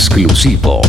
exclusivo.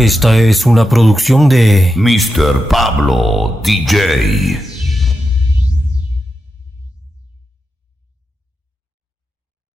Esta es una producción de Mr. Pablo DJ.